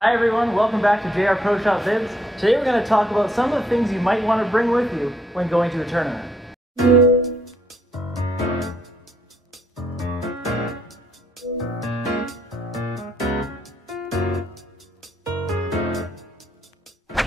Hi everyone, welcome back to JR Pro Shop Vids. Today we're going to talk about some of the things you might want to bring with you when going to a tournament.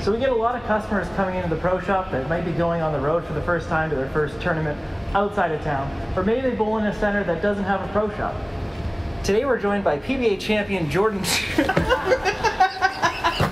So we get a lot of customers coming into the pro shop that might be going on the road for the first time to their first tournament outside of town, or maybe they bowl in a center that doesn't have a pro shop. Today we're joined by PBA champion Jordan.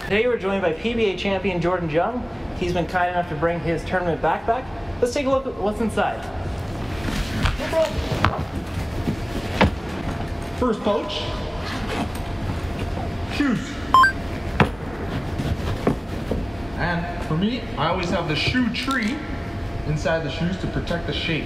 Today we're joined by PBA champion Jordan Jung. He's been kind enough to bring his tournament backpack. Let's take a look at what's inside. First pouch. Shoes. And for me, I always have the shoe tree inside the shoes to protect the shape.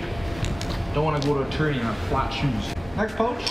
Don't want to go to a and have flat shoes. Next pouch.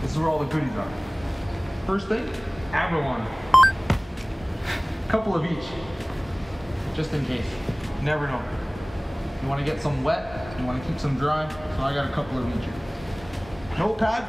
This is where all the goodies are. First thing, Abralon. Couple of each, just in case. Never know. You want to get some wet, you want to keep some dry, so I got a couple of each. Notepad,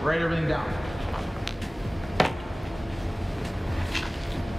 write everything down.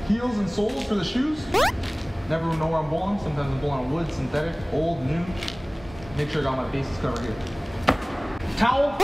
Heels and soles for the shoes. Never know where I'm bowling. Sometimes I'm bowling on wood, synthetic, old, new. Make sure I got my bases covered here. Towel.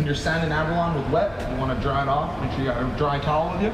When you're sanding Abralon with wet, you want to dry it off. Make sure you got a dry towel with you.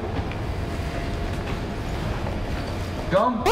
Gum.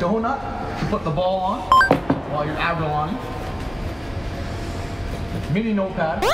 Donut to put the ball on while you're Abraloning. Mini notepad.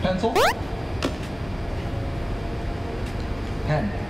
Pencil. Pen.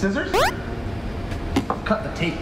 Scissors. Cut the tape.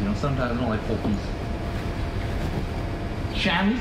You know, sometimes I don't like full piece. Chamois.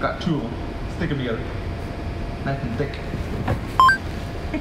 Got two of them. Stick them together. Nice and thick.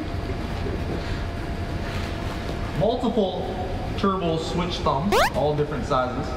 Multiple turbo switch thumbs, all different sizes.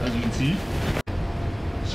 As you can see.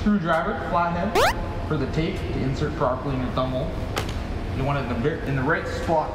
Screwdriver, flathead, for the tape to insert properly in your thumb hole. You want it in the, in the right spot.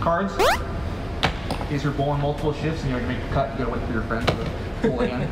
Cards, in case you're bowling multiple shifts and you have to make a cut, you gotta wait for your friends to pull again.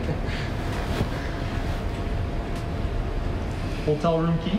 Hotel room key.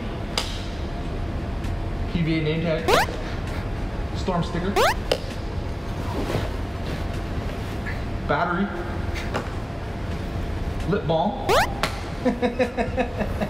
PBA name tag. Storm sticker. Battery. Lip balm.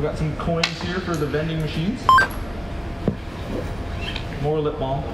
We got some coins here for the vending machines. More lip balm.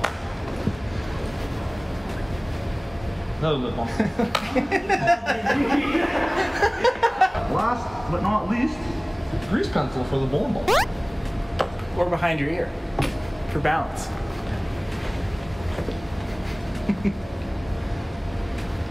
Another lip balm. Last but not least, grease pencil for the bowling ball. Or behind your ear for balance.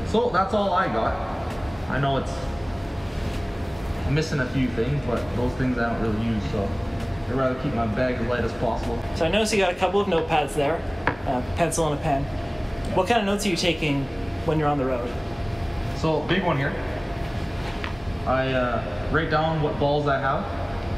So that's all I got. I know it's missing a few things, but those things I don't really use, so I'd rather keep my bag as light as possible. So I noticed you got a couple of notepads there, a pencil and a pen. What kind of notes are you taking when you're on the road? So big one here. I uh, write down what balls I have,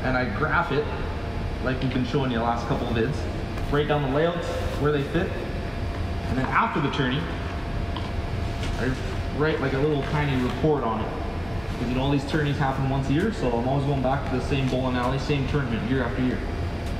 and I graph it, like we've been showing you the last couple of vids. Write down the layouts, where they fit, and then after the tourney, I write like a little tiny report on it. Because you know all these tourneys happen once a year, so I'm always going back to the same bowling alley, same tournament year after year.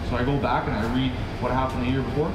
So I go back and I read what happened the year before.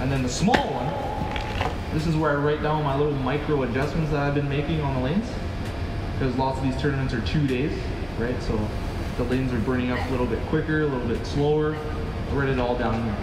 And then the small one, this is where I write down my little micro adjustments that I've been making on the lanes. Because lots of these tournaments are two days, right? So the lanes are burning up a little bit quicker, a little bit slower. I write it all down here.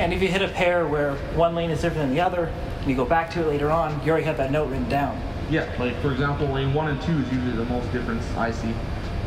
And if you hit a pair where one lane is different than the other, and you go back to it later on, you already have that note written down. Yeah, like for example, lane one and two is usually the most difference I see.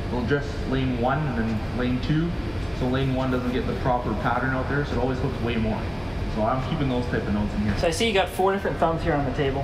They'll address lane one and then lane two, so lane one doesn't get the proper pattern out there, so it always hooks way more. So I'm keeping those type of notes in here. So I see you got four different thumbs here on the table.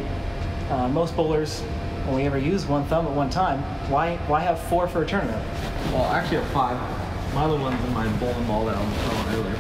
Uh, most bowlers only ever use one thumb at one time. Why why have four for a tournament? Well, actually I have five. My other one's in my bowling ball that I was showing earlier.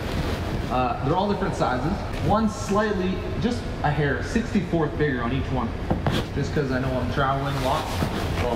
Uh, they're all different sizes. One slightly, just a hair, 64th bigger on each one. Just because I know I'm traveling a lot. Well,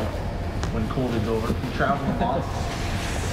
when cold is over, I'm traveling a lot.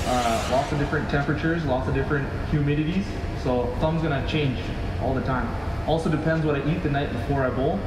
uh, lots of different temperatures, lots of different humidities. So thumb's gonna change all the time. Also depends what I eat the night before I bowl,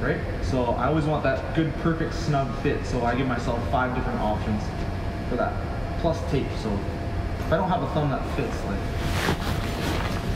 right? So I always want that good, perfect, snug fit. So I give myself five different options for that, plus tape. So if I don't have a thumb that fits, like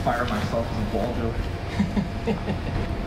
fire myself as a ball joke.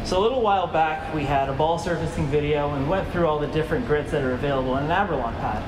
So a little while back, we had a ball surfacing video and went through all the different grits that are available in an Abralon pad.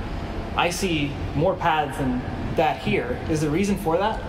I see more pads than that here. Is the reason for that?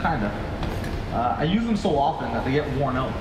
Kinda. Uh, I use them so often that they get worn out.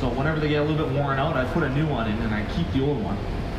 So whenever they get a little bit worn out, I put a new one in and I keep the old one.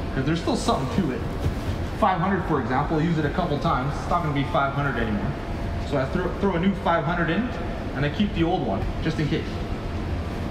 Because there's still something to it. 500 for example, I use it a couple times. It's not gonna be 500 anymore. So I throw, throw a new 500 in and I keep the old one just in case.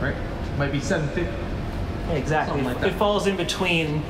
Right? Might be 750. Exactly. Like it falls in between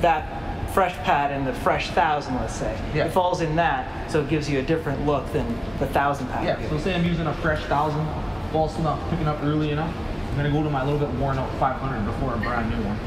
that fresh pad and the fresh thousand, let's say. Yeah. It falls in that, so it gives you a different look than the thousand pad. Yeah, so say I'm using a fresh 1000, ball's still not picking up early enough. I'm gonna go to my little bit worn out 500 before a brand new one.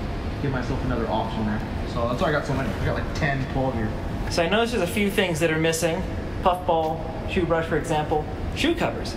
Give myself another option there. So that's why I got so many. I got like 10, 12 here. So I noticed there's a few things that are missing. Puffball, shoe brush, for example. Shoe covers.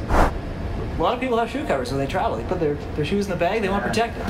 A lot of people have shoe covers when they travel. They put their, their shoes in the bag, they want to protect it.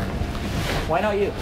Why not you?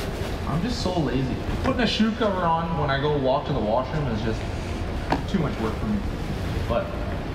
I'm just so lazy. Putting a shoe cover on when I go walk to the washroom is just too much work for me. But,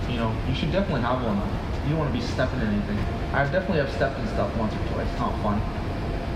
you know, you should definitely have one. on. You don't want to be stepping in anything. I definitely have stepped in stuff once or twice. It's not fun.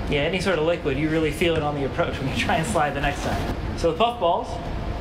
Yeah, any sort of liquid, you really feel it on the approach when you try and slide the next time. So the puff balls,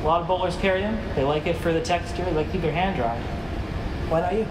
a lot of bowlers carry them. They like it for the texture, they like to keep their hand dry. Why not you?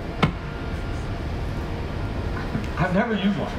I've never used one.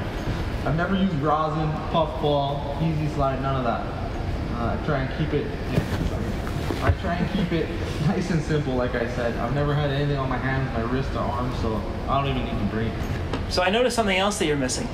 I've never used rosin, puffball, easy slide, none of that. Uh, I try and keep it. I try and keep it nice and simple, like I said. I've never had anything on my hands, my wrist, or arms, so I don't even need to breathe. So I noticed something else that you're missing.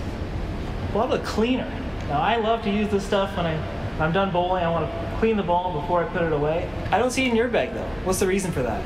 A lot of cleaner. Now I love to use this stuff when I, when I'm done bowling. I want to clean the ball before I put it away. I don't see it in your bag though. What's the reason for that?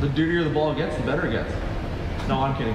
The dirtier the ball gets, the better it gets. No, I'm kidding.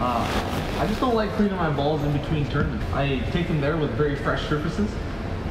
Uh, I just don't like cleaning my balls in between tournaments. I take them there with very fresh surfaces.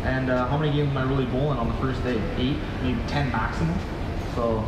And uh, how many games am I really bowling on the first day? Eight, maybe ten maximum. So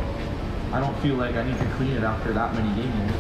I don't feel like I need to clean it after that many game.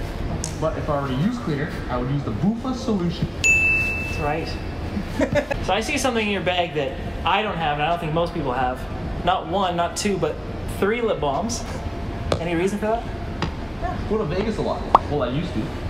But if I were to use cleaner, I would use the Buffa solution. That's right. so I see something in your bag that I don't have, and I don't think most people have. Not one, not two, but three lip balms. Any reason for that? Yeah, Go to Vegas a lot. Well, I used to.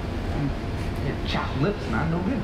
It chapped lips, man, no good.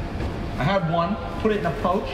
I had one, put it in a pouch,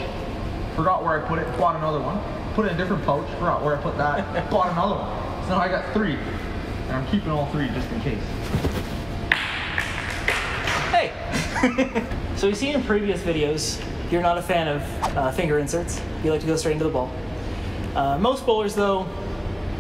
forgot where I put it, bought another one. Put it in a different pouch, forgot where I put that, bought another one. So now I got three, and I'm keeping all three just in case. Hey! so we've seen in previous videos, you're not a fan of uh, finger inserts. You like to go straight into the ball. Uh, most bowlers, though,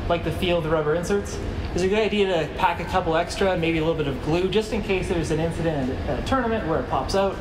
like the feel of the rubber inserts. Is a good idea to pack a couple extra, maybe a little bit of glue, just in case there's an incident at a tournament where it pops out?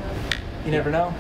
You never know.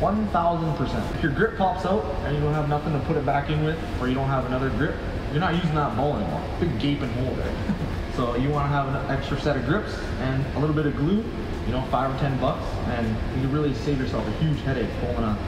1,000%. If your grip pops out and you don't have nothing to put it back in with, or you don't have another grip, you're not using that ball anymore. Big gaping hole there. so you want to have an extra set of grips and a little bit of glue, you know, five or ten bucks, and you can really save yourself a huge headache bowling a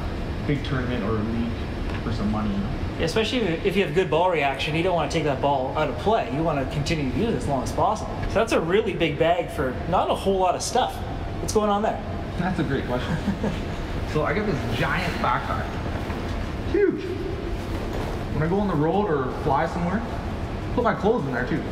big tournament or a league for some money. Especially if you have good ball reaction, you don't want to take that ball out of play. You want to continue to use it as long as possible. So that's a really big bag for not a whole lot of stuff. What's going on there? That's a great question. so I got this giant backpack. Huge. When I go on the road or fly somewhere, put my clothes in there too.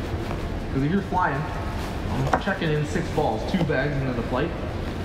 Because if you're flying, I'm checking in six balls, two bags into the flight.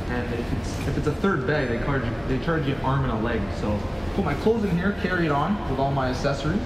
And if it's if it's a third bag, they charge you they charge you an arm and a leg. So put my clothes in here, carry it on with all my accessories,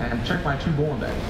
and check my two bowling bags.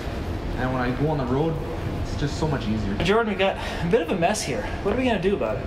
And when I go on the road, it's just so much easier. Jordan, we got a bit of a mess here. What are we going to do about it?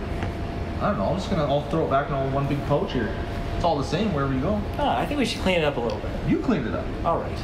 I don't know, I'm just gonna all throw it back in all one big pouch here. It's all the same wherever you go. Ah, I think we should clean it up a little bit. You cleaned it up. All right.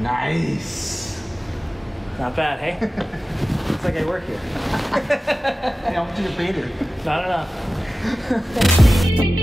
Nice. Not bad, hey? Looks like I work here. Hey, how much you get paid here? Not enough.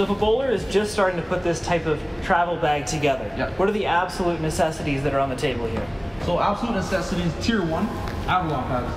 so if a bowler is just starting to put this type of travel bag together, Yeah. what are the absolute necessities that are on the table here? So absolute necessities, tier one, Abralon pads.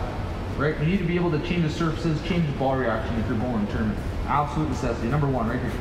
Right? You need to be able to change the surfaces, change the ball reaction if you're bowling a tournament. Absolute necessity. Number one, right here.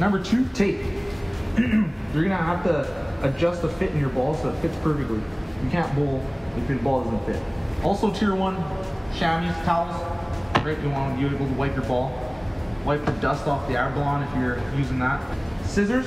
Number two, tape. you're gonna have to adjust the fit in your ball so it fits perfectly. You can't bowl if your ball doesn't fit. Also tier one, chamois towels. Right, you want to be able to wipe your ball. Wipe the dust off the Abralon if you're using that. Scissors,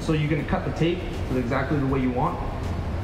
so you can cut the tape exactly the way you want.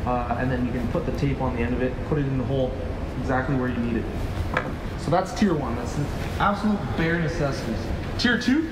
Uh, and then you can put the tape on the end of it, put it in the hole exactly where you need it. So that's tier one, that's absolute bare necessities. Tier two,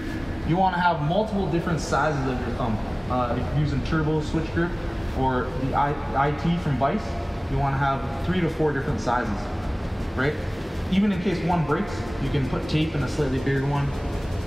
you want to have multiple different sizes of your thumb. Uh, if you're using turbo switch grip or the I, IT from Vise, you want to have three to four different sizes, right? Even in case one breaks, you can put tape in a slightly bigger one,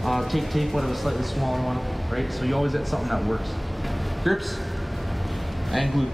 uh, take tape of a slightly smaller one, right? So you always get something that works. Grips and glue.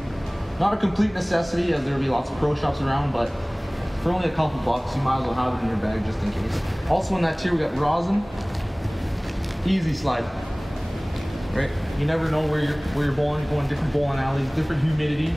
Not a complete necessity as there will be lots of pro shops around, but for only a couple bucks, you might as well have it in your bag just in case. Also in that tier, we got rosin. Easy slide, right? You never know where you're where you're bowling. You're going different bowling alleys, different humidity.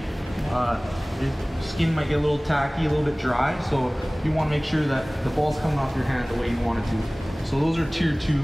Uh, your skin might get a little tacky, a little bit dry, so you want to make sure that the ball's coming off your hand the way you want it to. So those are tier two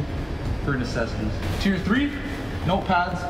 for necessities. Tier three, notepads,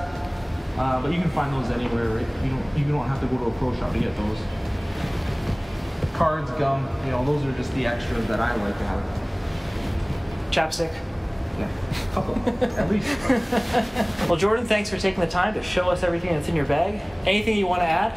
uh, but you can find those anywhere, right? You don't, you don't have to go to a pro shop to get those. Cards, gum, you know, those are just the extras that I like to have. Chapstick. Yeah, couple, at least. Well, Jordan, thanks for taking the time to show us everything that's in your bag. Anything you want to add?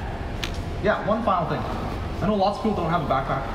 Yeah, one final thing. I know lots of people don't have a backpack,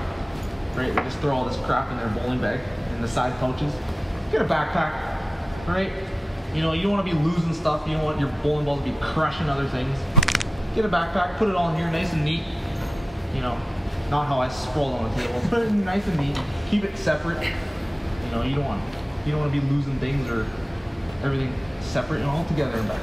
right? They just throw all this crap in their bowling bag in the side pouches. Get a backpack, right? You know, you don't want to be losing stuff. You don't want your bowling balls to be crushing other things. Get a backpack, put it all in here nice and neat. You know, not how I sprawled on the table. Put it in nice and neat. Keep it separate. You know, you don't want you don't want to be losing things or everything separate and all together and back.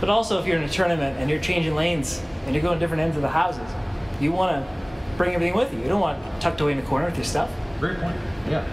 But also, if you're in a tournament and you're changing lanes and you're going different ends of the houses, you want to bring everything with you. You don't want tucked away in a corner with your stuff. Great point. Yeah.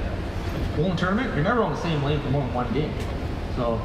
Bowling tournament, you're never on the same lane for more than one game. So,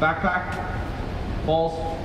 backpack, balls,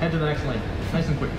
head to the next lane. Nice and quick.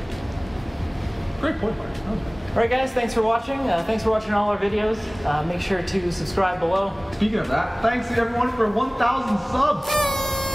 Great point, Mark. That was good. All right, guys, thanks for watching. Uh, thanks for watching all our videos. Uh, make sure to subscribe below. Speaking of that, thanks to everyone for 1,000 subs.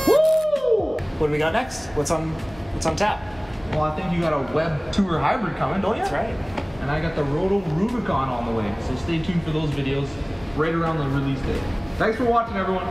Woo! What do we got next? What's on What's on tap? Well, I think you got a web tour hybrid coming, don't you? That's right. And I got the Roto Rubicon on the way. So stay tuned for those videos right around the release date. Thanks for watching, everyone.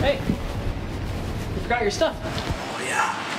Hey, you forgot your stuff. Oh,